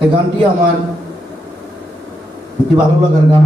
এই গানটি আমার একটি ভালো লাগার গান।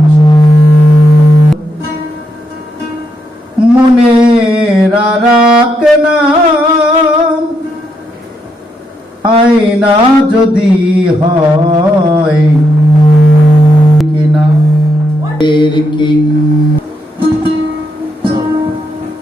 মনে রাখ না আয়না যদি হয় কিনা? কি?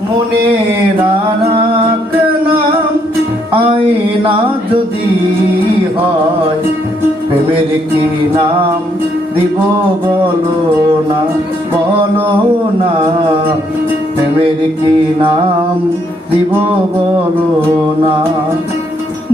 মনে রাখ নাম আয়না যদি হয় প্রেমের কি নাম দিব, বলো না বলো না। প্রেমের কি নাম দিব, বলো না।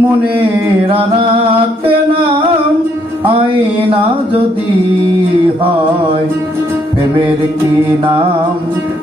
মনে রাখ নাম, আয়না যদি হয়, প্রেমের কি নাম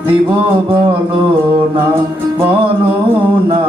দিব, বলো না বলো না।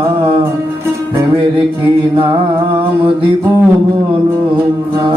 প্রেমের কি নাম দিব বলো না?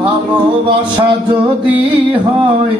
ভালোবাসা যদি হয়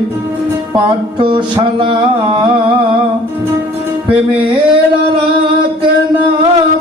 পাঠশালা, প্রেমের নাম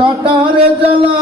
কাটারে জ্বালা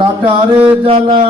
কাটারে জ্বালা।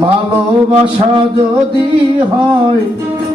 ভালোবাসা যদি হয়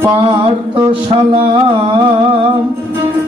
পাঠশালা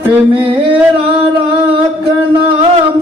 প্রেমের রাত নাম,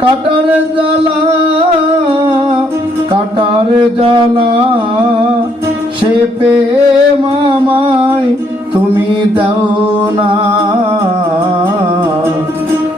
কাটারে জ্বালা, কাটার জ্বালা। সে পে মামায় তুমি দাও না।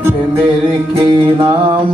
প্রেমের কি নাম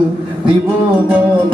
দিব বলো?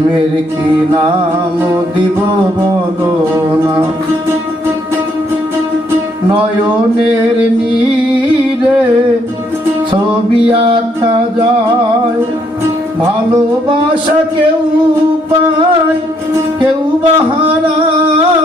প্রেমের কি নাম দিব বলো না নয়নের নীরে ছবি আঁকা যায়। ভালোবাসা কেউ পায়, কেউ বাহারায়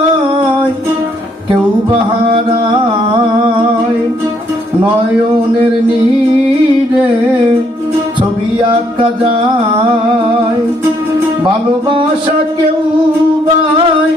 কেউ বাহারায় নয়নের নীরে ছবি আঁকা যায়। ভালোবাসা কেউ বায়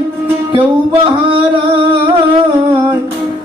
কেউ বাহারায়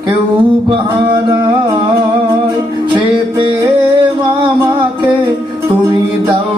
কেউ বাহারায়। সে প্রেম আমাকে তুমি দাও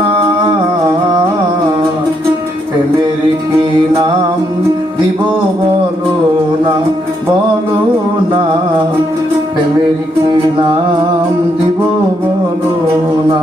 না। প্রেমের কি নাম দিব বলো না বলো না। প্রেমের কি নাম দিব বলো না।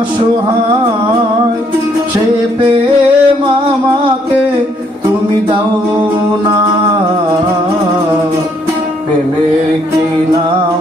অসহায়। সে প্রেম আমাকে তুমি দাও না। প্রেমের কি নাম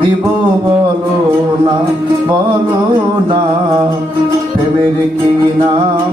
দিব বলো না বলো না। প্রেমের কি নাম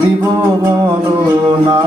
দিব বলো না।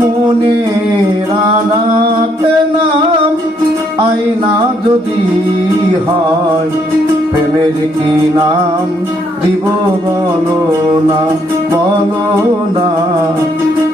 মনে রানাত নাম হয় না যদি হয়। প্রেমের কি নাম? দিব বলো না বলো না।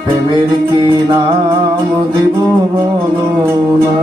প্রেমের কি নাম? দিব বলো না।